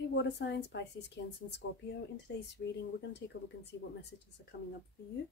Hey water signs, Pisces, Cancer and Scorpio. In today's reading, we're going to take a look and see what messages are coming up for you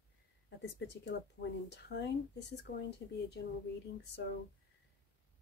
at this particular point in time. This is going to be a general reading, so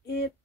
it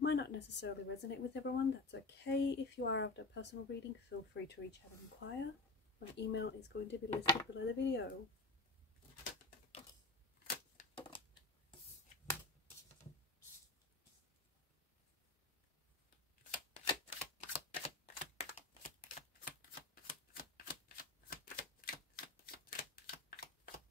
might not necessarily resonate with everyone. That's okay. If you are after a personal reading, feel free to reach out and inquire. My email is going to be listed below the video.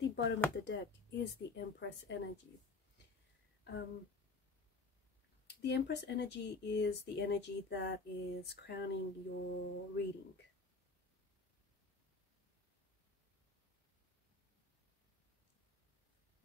The bottom of the deck is the Empress energy. Um, the Empress energy is the energy that is crowning your reading.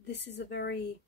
This is a very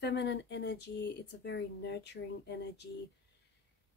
feminine energy, it's a very nurturing energy.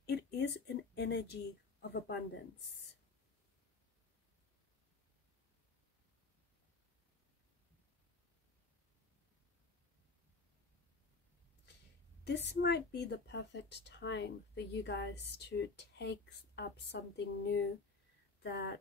It is an energy of abundance this might be the perfect time for you guys to take up something new that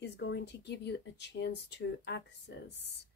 is going to give you a chance to access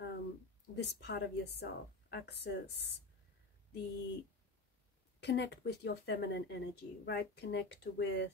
um, this part of yourself, access the connect with your feminine energy, right? Connect with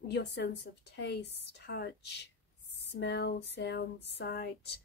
your sense of taste, touch, smell, sound, sight.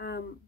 Um,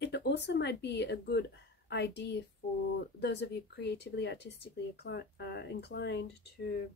it also might be a good idea for those of you creatively artistically uh, inclined to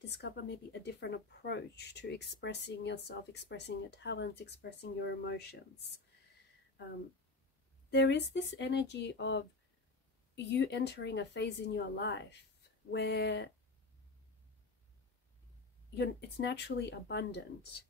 discover maybe a different approach to expressing yourself expressing your talents expressing your emotions. Um, there is this energy of you entering a phase in your life where you're, it's naturally abundant.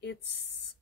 It's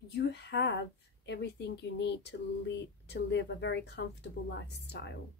you have everything you need to live to live a very comfortable lifestyle.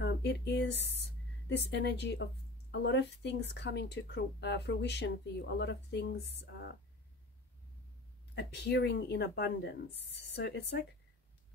Um, it is this energy of a lot of things coming to uh, fruition for you, a lot of things uh, appearing in abundance. So it's like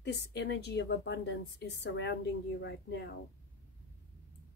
this energy of abundance is surrounding you right now.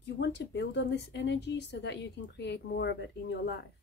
You want to build on this energy so that you can create more of it in your life.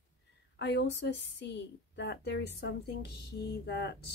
I also see that there is something here that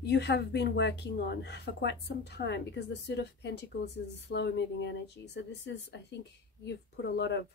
you have been working on for quite some time because the suit of pentacles is a slow moving energy. So this is i think you've put a lot of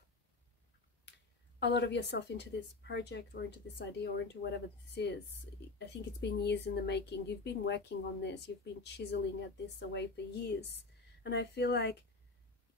a lot of yourself into this project or into this idea or into whatever this is. I think it's been years in the making. You've been working on this. You've been chiseling at this away for years. And i feel like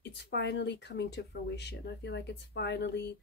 it's finally coming to fruition. I feel like it's finally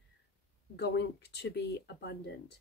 going to be abundant.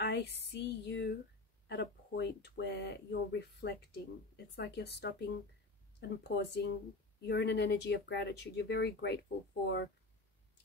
I see you at a point where you're reflecting. It's like you're stopping and pausing. You're in an energy of gratitude. You're very grateful for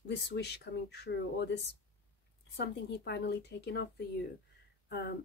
this wish coming true or this something he finally taken off for you. Um,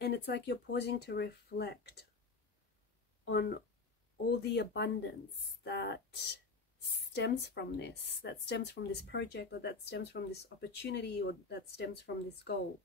and it's like you're pausing to reflect on all the abundance that stems from this, that stems from this project, or that stems from this opportunity, or that stems from this goal.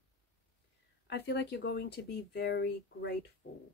I feel like you're going to be very grateful.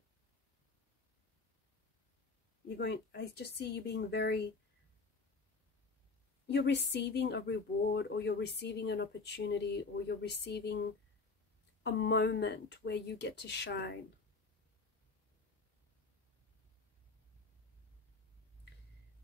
You're going, I just see you being very, you're receiving a reward, or you're receiving an opportunity, or you're receiving a moment where you get to shine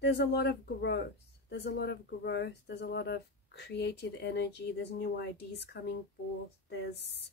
there's a lot of growth. There's a lot of growth. There's a lot of creative energy. There's new ideas coming forth. There's,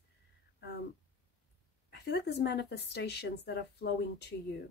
um, I feel like there's manifestations that are flowing to you.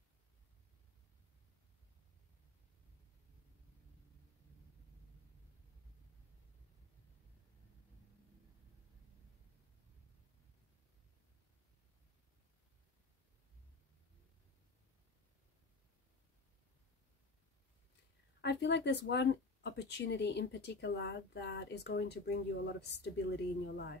I feel like there's one opportunity in particular that is going to bring you a lot of stability in your life.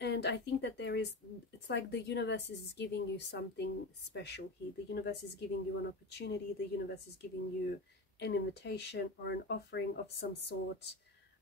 And I think that there is, it's like the universe is giving you something special here. The universe is giving you an opportunity. The universe is giving you an invitation or an offering of some sort.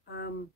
Um,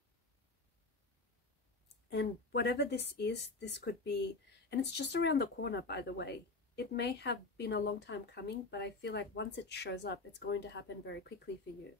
and whatever this is, this could be, and it's just around the corner, by the way. It may have been a long time coming, but I feel like once it shows up, it's going to happen very quickly for you.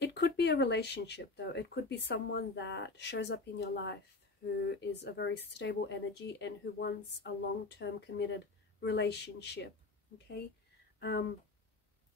It could be a relationship, though. It could be someone that shows up in your life who is a very stable energy and who wants a long-term committed relationship. Okay, um,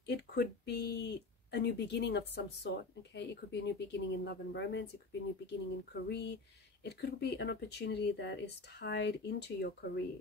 it could be a new beginning of some sort. Okay, it could be a new beginning in love and romance. It could be a new beginning in career. It could be an opportunity that is tied into your career.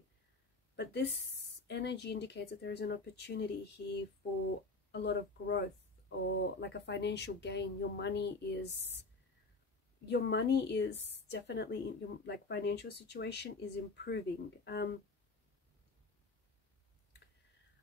But this energy indicates that there is an opportunity here for a lot of growth or like a financial gain. Your money is your money is definitely your like financial situation is improving. Um,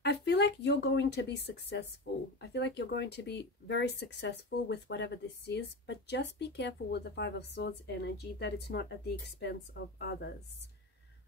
I feel like you're going to be successful. I feel like you're going to be very successful with whatever this is, but just be careful with the Five of Swords energy that it's not at the expense of others.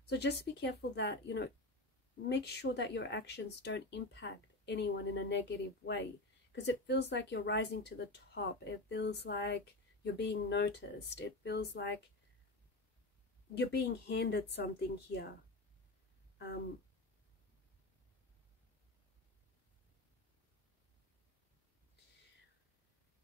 So just be careful that, you know, make sure that your actions don't impact anyone in a negative way because it feels like you're rising to the top. It feels like you're being noticed. It feels like you're being handed something here. Um,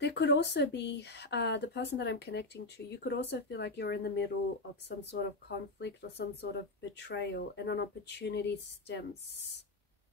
there could also be uh, the person that I'm connecting to. You could also feel like you're in the middle of some sort of conflict or some sort of betrayal, and an opportunity stems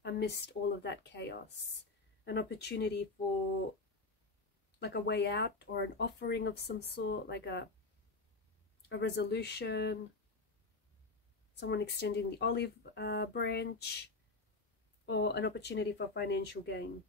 amidst all of that chaos. An opportunity for like a way out or an offering of some sort, like a a resolution, someone extending the olive uh, branch, or an opportunity for financial gain.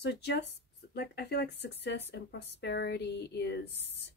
So just like I feel like success and prosperity is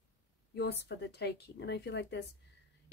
yours for the taking, and I feel like there's,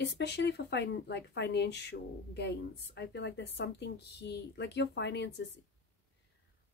especially for fin like financial gains, I feel like there's something key. Like your finances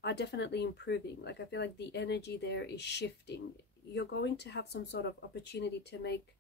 are definitely improving. Like I feel like the energy there is shifting. You're going to have some sort of opportunity to make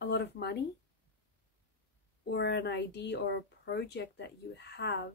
a lot of money or an idea or a project that you have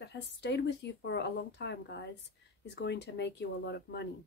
that has stayed with you for a long time, guys, is going to make you a lot of money.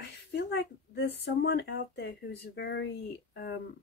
I feel like there's someone out there who's very um,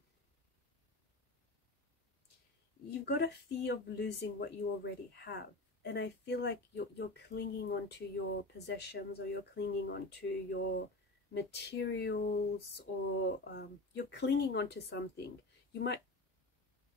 you've got a fear of losing what you already have. And i feel like you're, you're clinging onto your possessions or you're clinging onto your materials or um, you're clinging onto something. You might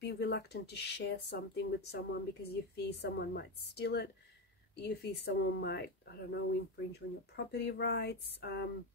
be reluctant to share something with someone because you fear someone might steal it. You fear someone might i don't know infringe on your property rights. Um,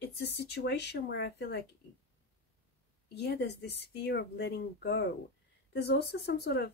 it's a situation where i feel like yeah, there's this fear of letting go. There's also some sort of,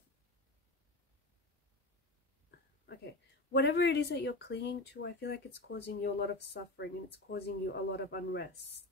okay, whatever it is that you're clinging to, I feel like it's causing you a lot of suffering and it's causing you a lot of unrest.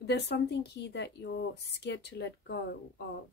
There's something here that you're scared to let go of.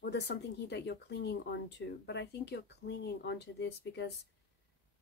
Or there's something here that you're clinging onto. But I think you're clinging onto this because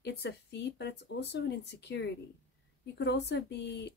it's a fear, but it's also an insecurity. You could also be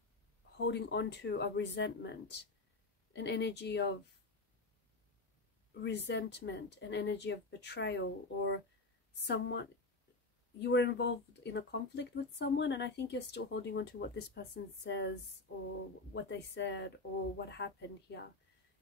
holding on to a resentment, an energy of resentment, an energy of betrayal, or someone you were involved in a conflict with someone and I think you're still holding on to what this person says or what they said or what happened here.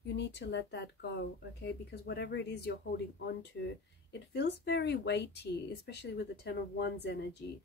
You need to let that go, okay? Because whatever it is you're holding on to it feels very weighty, especially with the Ten of Wands energy.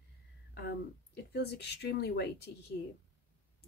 Um, it feels extremely weighty here.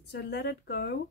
So let it go.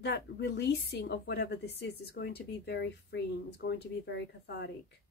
That releasing of whatever this is is going to be very freeing. It's going to be very cathartic.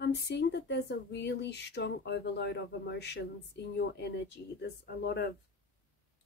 I'm seeing that there's a really strong overload of emotions in your energy. There's a lot of,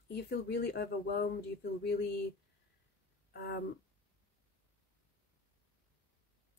you feel really overwhelmed, you feel really, um,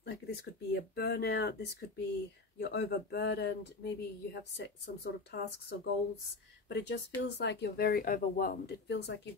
like this could be a burnout, this could be you're overburdened, maybe you have set some sort of tasks or goals, but it just feels like you're very overwhelmed. It feels like you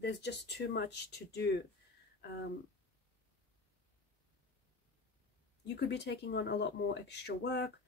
there's just too much to do. Um, you could be taking on a lot more extra work.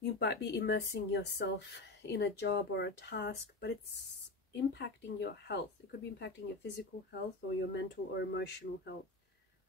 You might be immersing yourself in a job or a task, but it's impacting your health. It could be impacting your physical health or your mental or emotional health.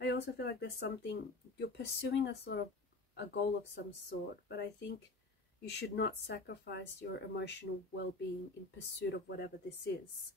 I also feel like there's something, you're pursuing a sort of a goal of some sort, but I think you should not sacrifice your emotional well-being in pursuit of whatever this is.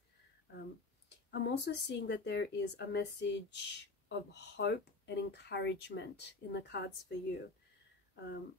Um, I'm also seeing that there is a message of hope and encouragement in the cards for you. Um,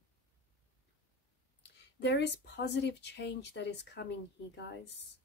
there is positive change that is coming here, guys.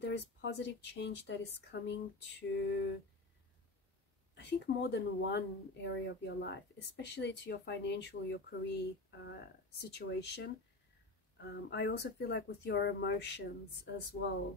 There is positive change that is coming to, I think, more than one area of your life, especially to your financial, your career uh, situation. Um, I also feel like with your emotions as well,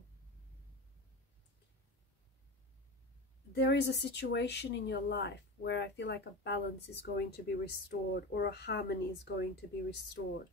there is a situation in your life where I feel like a balance is going to be restored or a harmony is going to be restored.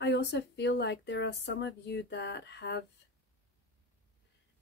I also feel like there are some of you that have,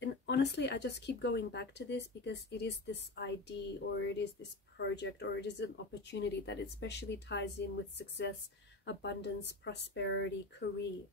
and honestly, I just keep going back to this because it is this idea or it is this project or it is an opportunity that especially ties in with success, abundance, prosperity, career.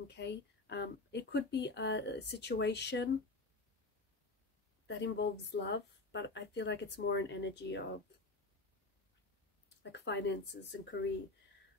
Okay, um, it could be a situation that involves love, but I feel like it's more an energy of like finances and career.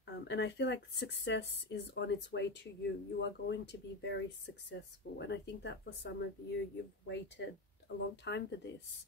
Um, and I feel like success is on its way to you. You are going to be very successful. And I think that for some of you, you've waited a long time for this.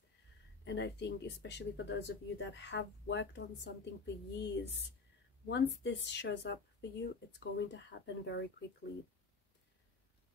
And I think, especially for those of you that have worked on something for years, once this shows up for you, it's going to happen very quickly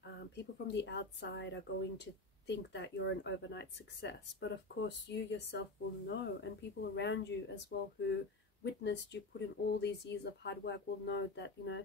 um, people from the outside are going to think that you're an overnight success. But of course, you yourself will know, and people around you as well who witnessed you put in all these years of hard work will know that, you know,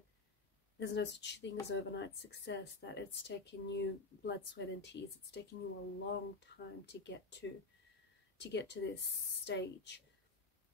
there's no such thing as overnight success, that it's taken you blood, sweat, and tears. It's taken you a long time to get to, to get to this stage.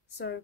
So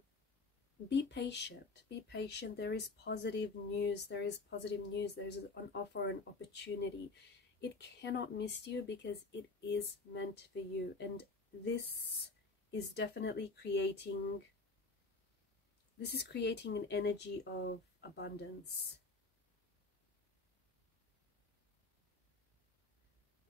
be patient. Be patient. There is positive news. There is positive news. There's an offer an opportunity. It cannot miss you because it is meant for you. And this is definitely creating this is creating an energy of abundance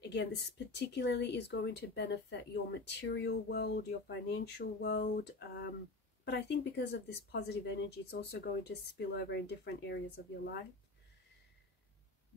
again this particularly is going to benefit your material world your financial world um, but I think because of this positive energy, it's also going to spill over in different areas of your life.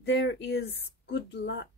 There is good luck,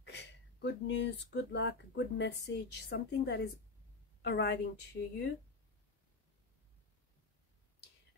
good news, good luck, good message, something that is arriving to you.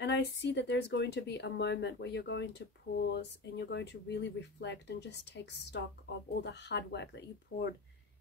And I see that there's going to be a moment where you're going to pause and you're going to really reflect and just take stock of all the hard work that you poured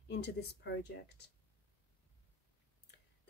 into this project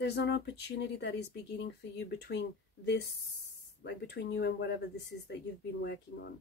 there's an opportunity that is beginning for you between this, like between you and whatever this is that you've been working on.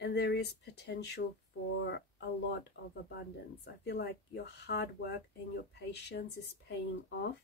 And there is potential for a lot of abundance. I feel like your hard work and your patience is paying off.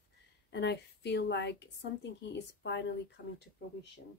And I feel like something here is finally coming to fruition.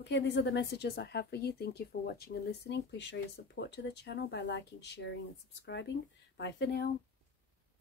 Okay, these are the messages I have for you. Thank you for watching and listening. Please show your support to the channel by liking, sharing, and subscribing. Bye for now.